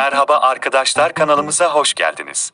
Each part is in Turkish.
Merhaba arkadaşlar kanalımıza hoş geldiniz.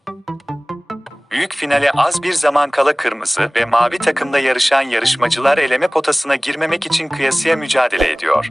Büyük finale az bir zaman kala kırmızı ve mavi takımda yarışan yarışmacılar eleme potasına girmemek için kıyasıya mücadele ediyor.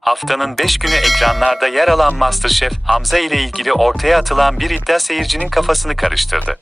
Haftanın 5 günü ekranlarda yer alan MasterChef Hamza ile ilgili ortaya atılan bir iddia seyircinin kafasını karıştırdı.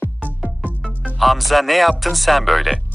Hamza ne yaptın sen böyle?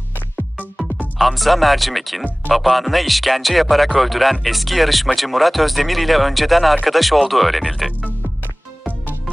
Hamza Mercimek'in, papağanına işkence yaparak öldüren eski yarışmacı Murat Özdemir ile önceden arkadaş olduğu öğrenildi.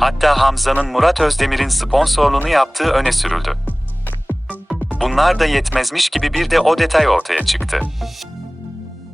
Hatta Hamza'nın Murat Özdemir'in sponsorluğunu yaptığı öne sürüldü. Bunlar da yetmezmiş gibi bir de o detay ortaya çıktı.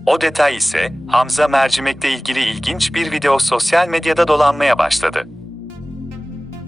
O detay ise Hamza Mercimek'le ilgili ilginç bir video sosyal medyada dolanmaya başladı.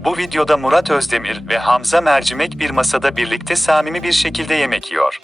Bu videoda Murat Özdemir ve Hamza Mercimek bir masada birlikte samimi bir şekilde yemek yiyor.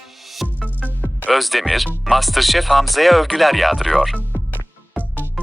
Özdemir, Masterchef Hamza'ya övgüler yağdırıyor.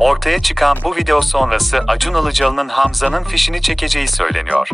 Ortaya çıkan bu video sonrası Acun Ilıcalı'nın Hamza'nın fişini çekeceği söyleniyor.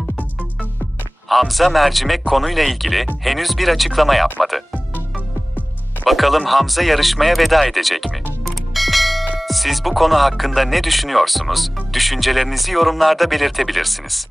Hamza Mercimek konuyla ilgili henüz bir açıklama yapmadı. Bakalım Hamza yarışmaya veda edecek mi? Siz bu konu hakkında ne düşünüyorsunuz? Düşüncelerinizi yorumlarda belirtebilirsiniz.